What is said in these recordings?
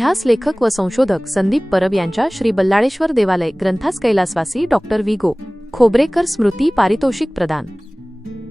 इतिहास लेखक व संशोधक संदीप परब यांच्या श्री बल्लाळेश्वर देवालय ग्रंथास कैलासवासी डॉक्टर विगो खोबरेकर स्मृती पारितोषिक प्रदान.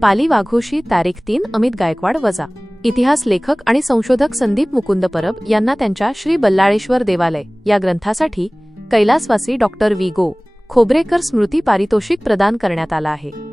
पाली वाघोशी तारीख तीन अमित गायकवाड वजा. इतिहास लेखक आणि संशोधक संदीप मुकुंद परब यांना त्यांच्या श्री बल्लाळेश्वर देवालय या ग्रंथासाठी कैलासवासी डॉक्टर विगो खोबरेकर स्मृती पारितोषिक प्रदान करण्यात आला आहे.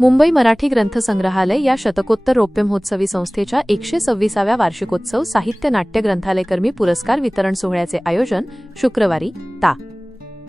मुंबई मराठी ग्रंथसंग्रहालय या शतकोत्तर रौप्य महोत्सवी संस्थेच्या एकशे सव्वीसाव्या वार्षिकोत्सव साहित्य नाट्य ग्रंथालयकर्मी पुरस्कार वितरण सोहळ्याचे आयोजन शुक्रवारी ता.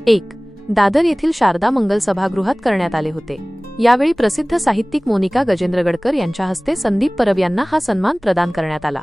एक. दादर येथील शारदा मंगल सभागृहात करण्यात आले होते. यावेळी प्रसिद्ध साहित्यिक मोनिका गजेंद्र गडकर यांच्या हस्ते संदीप परब यांना हा सन्मान प्रदान करण्यात आला.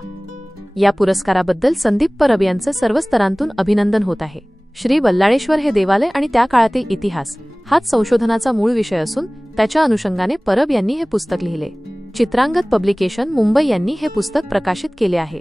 या पुरस्काराबद्दल संदीप परब यांचं सर्व स्तरांतून अभिनंदन होत आहे. श्री बल्लाळेश्वर हे देवालय आणि त्या काळातील इतिहास. हाच संशोधनाचा मूळ विषय असून त्याच्या अनुषंगाने परब यांनी हे पुस्तक लिहिले. चित्रांगत पब्लिकेशन मुंबई यांनी हे पुस्तक प्रकाशित केले आहे.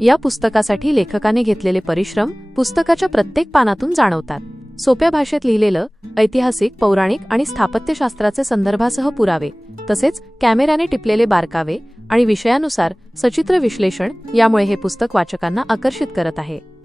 या पुस्तकासाठी लेखकाने घेतलेले परिश्रम पुस्तकाच्या प्रत्येक पानातून जाणवतात. सोप्या भाषेत लिहिलेलं ऐतिहासिक पौराणिक आणि स्थापत्यशास्त्राचे संदर्भासह पुरावे तसेच कॅमेऱ्याने टिपलेले बारकावे आणि विषयानुसार सचित्र विश्लेषण यामुळे हे पुस्तक वाचकांना आकर्षित करत आहे.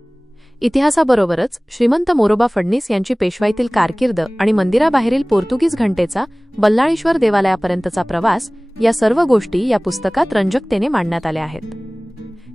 इतिहासाबरोबरच श्रीमंत मोरोबा फडणीस यांची पेशवाईतील कारकीर्द आणि मंदिराबाहेरील पोर्तुगीज घंटेचा बल्लाळेश्वर देवालयापर्यंतचा प्रवास या सर्व गोष्टी या पुस्तकात रंजकतेने मांडण्यात आल्या आहेत.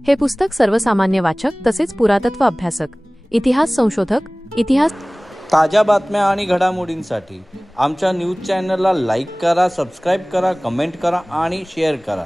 हे पुस्तक सर्वसामान्य वाचक तसेच पुरातत्व अभ्यासक इतिहास संशोधक इतिहास ताज्या बातम्या आणि घडामोडींसाठी आमच्या न्यूज चॅनलला लाईक करा सबस्क्राईब करा कमेंट करा आणि शेअर करा.